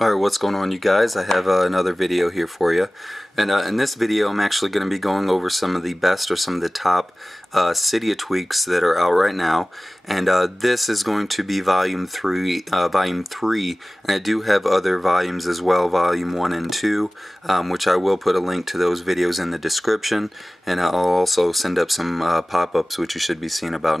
Alright, what's going on you guys? I have uh, another video here for you. And uh, in this video I'm actually going to be going over some of the best or some of the top uh, Cydia tweaks that are out right now. And uh, this is going to be volume 3, uh, volume 3. And I do have other volumes as well, volume 1 and 2, um, which I will put a link to those videos in the description. And I'll also send up some uh, pop-ups which you should be seeing about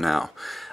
now.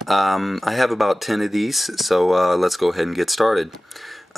Um, I have about 10 of these, so let's go ahead and get started.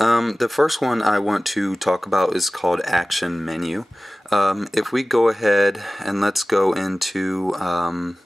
Um, the first one I want to talk about is called Action Menu. Um, if we go ahead and let's go into, um,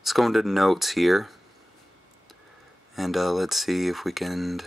let's go into Notes here, and uh, let's see if we can,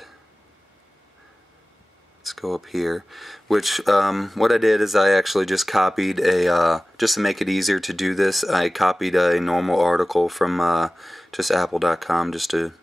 let's go up here, which um, what I did is I actually just copied a, uh, just to make it easier to do this, I copied a normal article from uh, just apple.com just to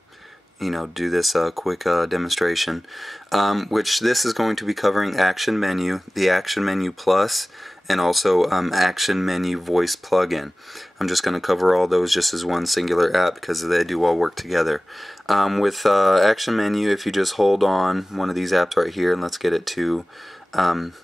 you know do this uh, quick uh, demonstration. Um, which this is going to be covering action menu the action menu plus and also um, action menu voice plugin. I'm just going to cover all those just as one singular app because they do all work together. Um, with uh, action menu if you just hold on one of these apps right here and let's get it to um,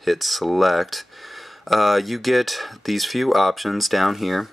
hit select uh, you get these few options down here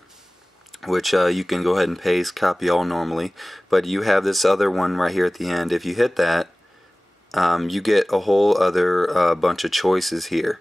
which uh, you can go ahead and paste, copy all normally. But you have this other one right here at the end. If you hit that, um, you get a whole other uh, bunch of choices here.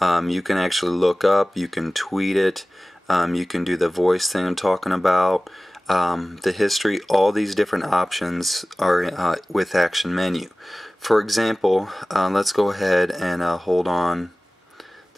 Um, you can actually look up, you can tweet it, um, you can do the voice thing I'm talking about, um, the history, all these different options are uh, with Action Menu. For example, uh, let's go ahead and uh, hold on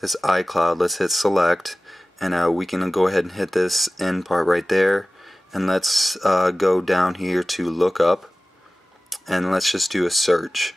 this iCloud. Let's hit select and uh, we can go ahead and hit this end part right there. And let's uh, go down here to look up. And let's just do a search.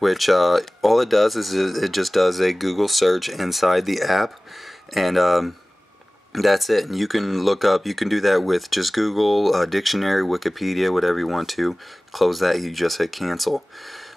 Which uh, all it does is it just does a Google search inside the app. And um, that's it. And you can look up you can do that with just Google uh, dictionary Wikipedia whatever you want to close that. You just hit cancel.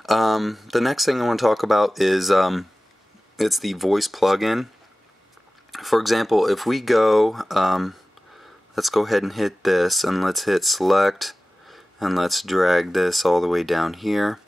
Um, the next thing I want to talk about is um, it's the voice plugin for example, if we go, um, let's go ahead and hit this and let's hit select and let's drag this all the way down here.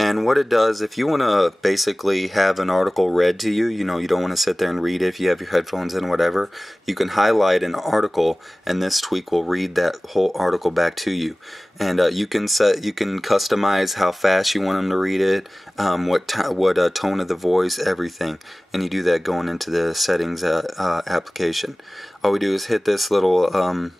And what it does, if you want to basically have an article read to you, you know, you don't want to sit there and read it if you have your headphones in, whatever, you can highlight an article and this tweak will read that whole article back to you. And uh, you can set, you can customize how fast you want them to read it, um, what what uh, tone of the voice, everything. And you do that going into the settings uh, uh application. All we do is hit this little um,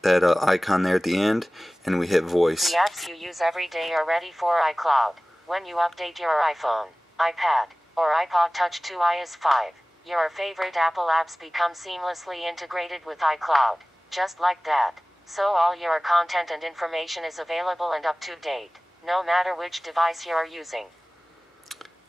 that uh, icon there at the end, and we hit voice. The apps you use every day are ready for iCloud. When you update your iPhone, iPad, or iPod Touch to iOS 5, your favorite Apple apps become seamlessly integrated with iCloud. Just like that. So all your content and information is available and up to date, no matter which device you are using.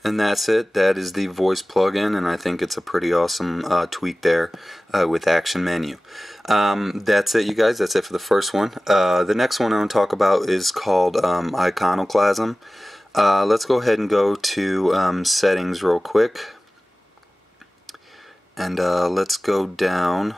And that's it. That is the voice plugin, and I think it's a pretty awesome uh, tweak there uh, with Action Menu. Um, that's it, you guys. That's it for the first one. Uh, the next one I want to talk about is called um, Iconoclasm. Uh, let's go ahead and go to um, settings real quick. And uh, let's go down.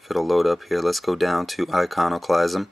If it'll load up here, let's go down to iconoclasm.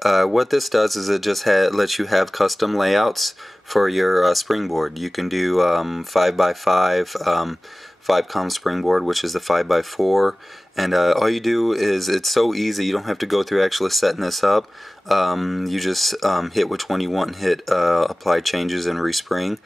Uh, what this does is it just lets you have custom layouts for your uh, springboard. You can do um, 5x5, um, 5 column springboard, which is the 5x4. And uh, all you do is, it's so easy, you don't have to go through actually setting this up. Um, you just um, hit which one you want and hit uh, apply changes and respring.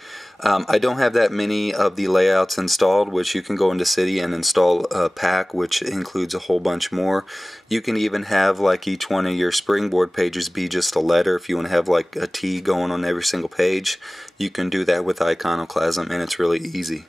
Um, I don't have that many of the layouts installed, which you can go into Cydia and install a pack, which includes a whole bunch more. You can even have like each one of your springboard pages be just a letter. If you want to have like a T going on every single page, you can do that with Iconoclasm, and it's really easy.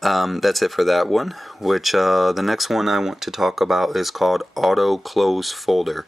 Um, that's it for that one, which uh, the next one I want to talk about is called Auto Close Folder.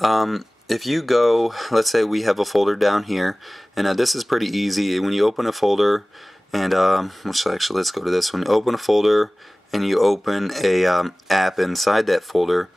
Um, if you go, let's say we have a folder down here, and uh, this is pretty easy. When you open a folder, and um, which actually let's go to this one. Open a folder, and you open a um, app inside that folder.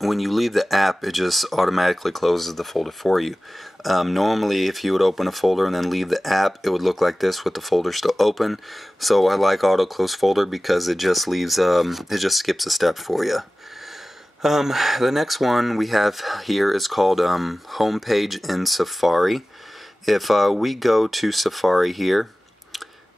When you leave the app, it just automatically closes the folder for you. Um, normally, if you would open a folder and then leave the app, it would look like this with the folder still open. So I like auto close folder because it just leaves, um, it just skips a step for you. Um, the next one we have here is called um, Homepage in Safari. If uh, we go to Safari here,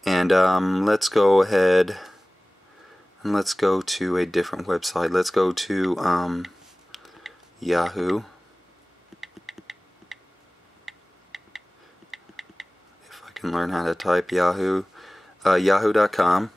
And um, let's go ahead and let's go to a different website. Let's go to um, Yahoo. If I can learn how to type Yahoo, uh, Yahoo.com.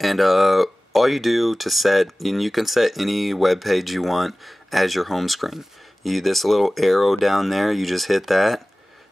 And uh, all you do to set, and you can set any web page you want as your home screen. You this little arrow down there, you just hit that,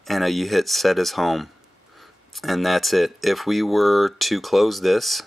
and uh, you hit set as home, and that's it. If we were to close this,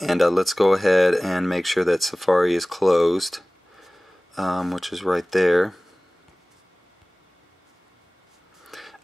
and uh, let's go ahead and make sure that Safari is closed, um, which is right there.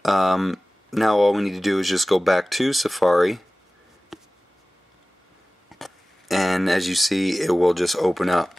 Um, now all we need to do is just go back to Safari. And as you see it will just open up.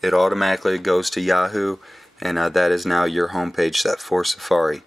It automatically goes to Yahoo and uh, that is now your homepage set for Safari.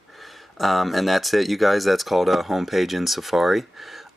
Um, and that's it you guys. That's called a homepage in Safari.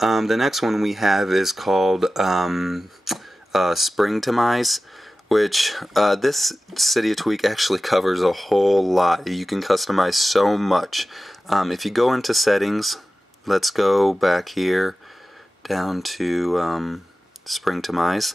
Um, the next one we have is called um, uh, Springtomize which uh, this of tweak actually covers a whole lot. You can customize so much um, if you go into settings let's go back here down to um, Springtomize.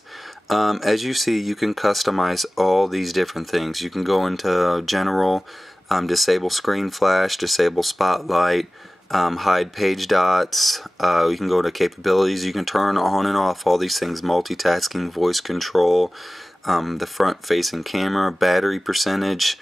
Um, as you see, you can customize all these different things. You can go into general, um, disable screen flash, disable spotlight, um, hide page dots. Uh, you can go to capabilities. You can turn on and off all these things, multitasking, voice control, um, the front facing camera, battery percentage.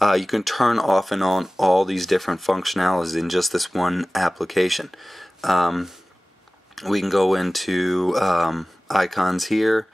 Uh, you can turn off and on all these different functionalities in just this one application. Um, we can go into um, icons here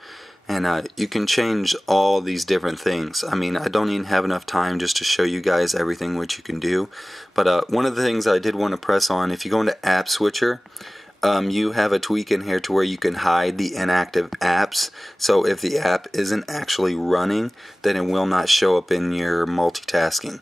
and uh, you can change all these different things. I mean, I don't even have enough time just to show you guys everything which you can do. But uh, one of the things I did want to press on, if you go into App Switcher, um, you have a tweak in here to where you can hide the inactive apps. So if the app isn't actually running, then it will not show up in your multitasking.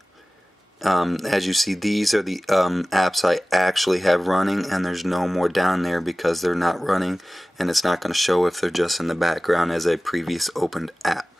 Um, as you see, these are the um, apps I actually have running, and there's no more down there because they're not running, and it's not going to show if they're just in the background as a previous opened app.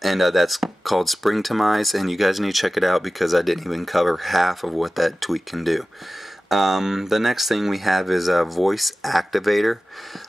And uh, that's called Springtomize, and you guys need to check it out because I didn't even cover half of what that tweak can do. Um, the next thing we have is a voice activator.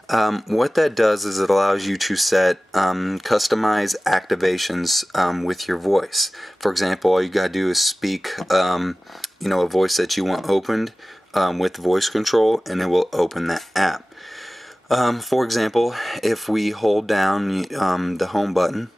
Um, what that does is it allows you to set um, customize activations um, with your voice. For example, all you gotta do is speak, um, you know, a voice that you want opened um, with voice control, and it will open that app. for example, if we hold down the home button,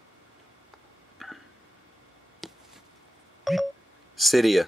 Cydia.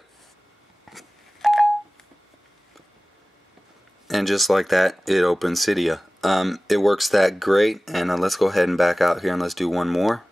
And just like that it opens Cydia. Um, it works that great. And uh, let's go ahead and back out here and let's do one more.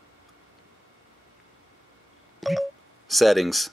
Settings.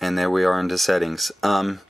And there we are into settings. Um,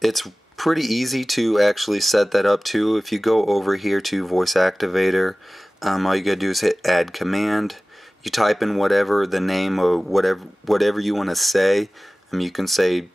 it's pretty easy to actually set that up too. If you go over here to voice activator um, all you gotta do is hit add command. You type in whatever the name or whatever whatever you want to say. Um, you can say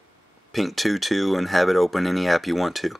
pink tutu and have it open any app you want to.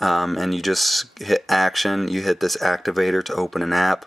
Um, and you just hit action, you hit this activator to open an app,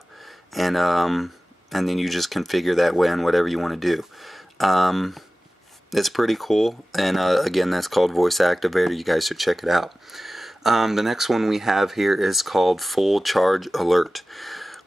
and um, and then you just configure that way on whatever you want to do. Um, it's pretty cool, and uh, again, that's called Voice Activator. You guys should check it out. Um, the next one we have here is called Full Charge Alert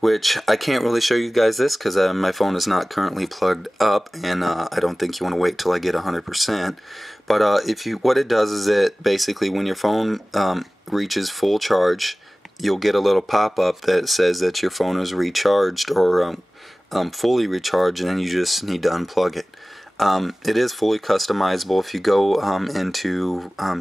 which I can't really show you guys this because uh, my phone is not currently plugged up and uh, I don't think you want to wait till I get 100% but uh, if you what it does is it basically when your phone um, reaches full charge you'll get a little pop-up that says that your phone is recharged or um, um, fully recharged and then you just need to unplug it. Um, it is fully customizable if you go um, into um,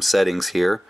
settings here.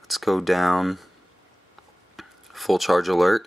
Let's go down. Full charge alert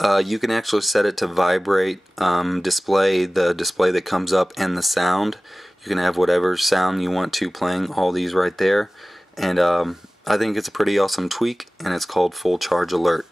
uh, you can actually set it to vibrate um, display the display that comes up and the sound. You can have whatever sound you want to playing all these right there. And um, I think it's a pretty awesome tweak and it's called full charge alert.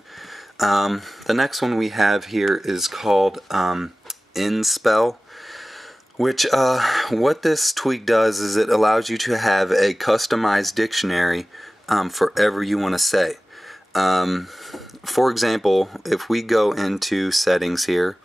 Um, the next one we have here is called um, InSpell which uh, what this tweak does is it allows you to have a customized dictionary um, for ever you want to say. Um, for example, if we go into settings here,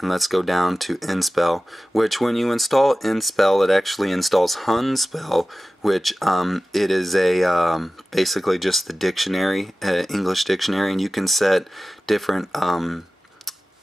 and let's go down to InSpell, which when you install InSpell, it actually installs HunSpell, which um, it is a um, basically just the dictionary, uh, English dictionary, and you can set different um,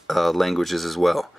uh, languages as well.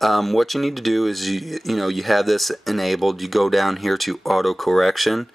Um, what you need to do is you you know you have this enabled. You go down here to auto correction.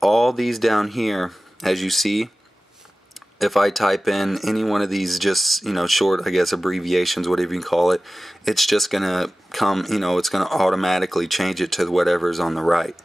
All these down here, as you see, if I type in any one of these just, you know, short, I guess, abbreviations, whatever you call it, it's just going to come, you know, it's going to automatically change it to whatever's on the right.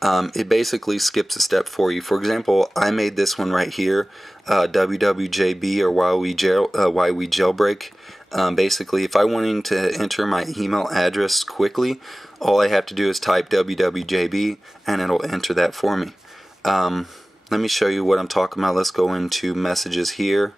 Um, it basically skips a step for you. For example, I made this one right here, uh, WWJB or why we, jail, uh, why we jailbreak. Um, basically, if I wanting to enter my email address quickly, all I have to do is type WWJB and it'll enter that for me. Um, let me show you what I'm talking about. Let's go into messages here.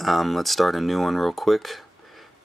Um, let's start a new one real quick.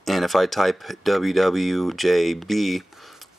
And if I type WWJB,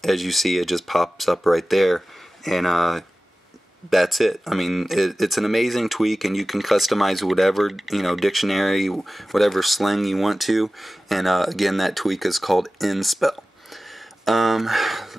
as you see, it just pops up right there. And uh, that's it. I mean, it, it's an amazing tweak, and you can customize whatever you know dictionary, whatever slang you want to. And uh, again, that tweak is called InSpell. Um,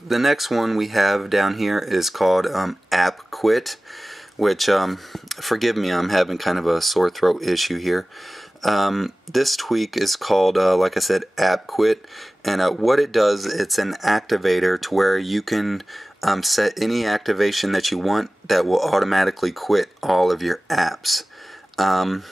the next one we have down here is called um, App Quit which, um, forgive me, I'm having kind of a sore throat issue here. Um, this tweak is called, uh, like I said, App Quit, and uh, what it does, it's an activator to where you can um, set any activation that you want that will automatically quit all of your apps. Um,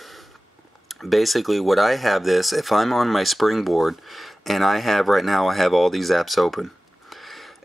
basically, what I have this, if I'm on my Springboard, and I have right now, I have all these apps open.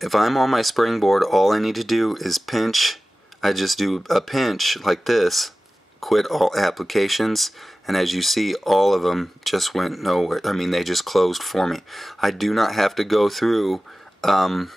If I'm on my Springboard, all I need to do is pinch I just do a pinch like this, quit all applications, and as you see, all of them just went nowhere. I mean, they just closed for me. I do not have to go through. Um,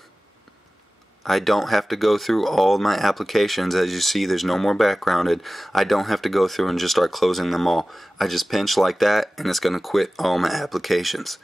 I don't have to go through all my applications. As you see, there's no more backgrounded. I don't have to go through and just start closing them all. I just pinch like that, and it's going to quit all my applications.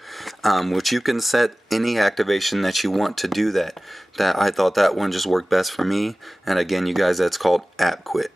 Um, which you can set any activation that you want to do that that I thought that one just worked best for me. And again, you guys, that's called App Quit.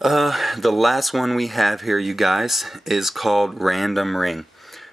Uh, the last one we have here, you guys, is called Random Ring.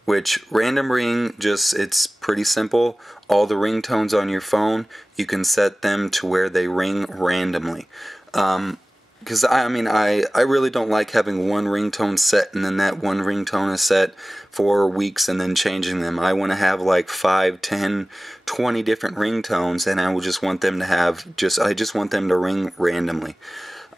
Which Random Ring just it's pretty simple. All the ringtones on your phone, you can set them to where they ring randomly. Um, because I, I mean I, I really don't like having one ringtone set and then that one ringtone is set for weeks and then changing them. I want to have like 5, 10, 20 different ringtones and I will just want them to have just I just want them to ring randomly.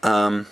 Um,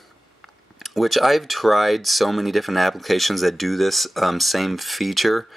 which I've tried so many different applications that do this um, same feature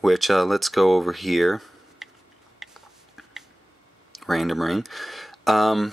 which uh, let's go over here random ring um,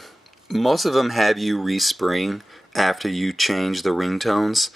most of them have you respring after you change the ringtones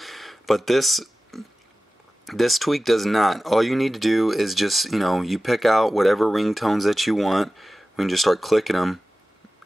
but this this tweak does not. All you need to do is just, you know, you pick out whatever ringtones that you want. We can just start clicking them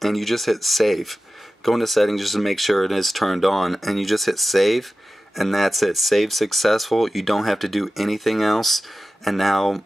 and you just hit save. Go into settings just to make sure it is turned on and you just hit save and that's it. Save successful. You don't have to do anything else and now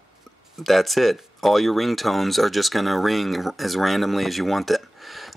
that's it. All your ringtones are just going to ring as randomly as you want them.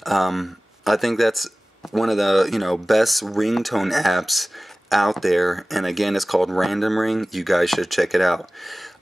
Um, I think that's one of the, you know, best ringtone apps out there and again it's called random ring you guys should check it out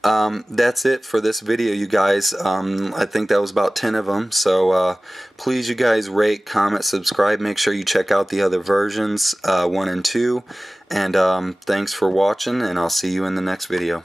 um, that's it for this video you guys. Um, I think that was about 10 of them so uh, please you guys rate comment subscribe. Make sure you check out the other versions uh, 1 and 2 and um, thanks for watching and I'll see you in the next video